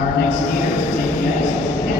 Our next skater to take the ice is Hannah